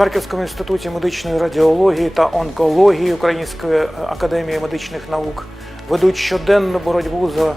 Харківському інституті медичної радіології та онкології Української академії медичних наук ведуть щоденну боротьбу за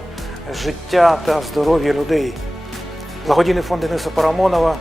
життя та здоров'я людей. Благодійний фонд Дениса Парамонова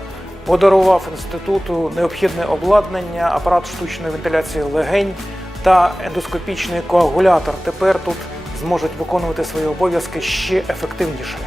подарував інституту необхідне обладнання, апарат штучної вентиляції легень та ендоскопічний коагулятор. Тепер тут зможуть виконувати свої обов'язки ще ефективніше.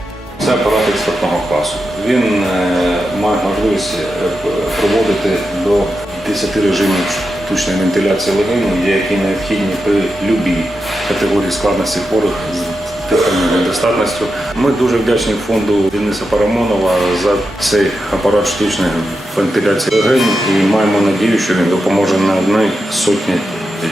Це апарат експертного класу. Він е, має можливість е, проводити до 10 режимів штучної вентиляції легенів, які необхідні при будь-якій категорії складності хворих з дихальною недостатністю. Ми дуже вдячні фонду Дениса Парамонова за цей апарат штучної вентиляції легень і маємо надію, що він допоможе на одній сотні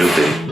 людей.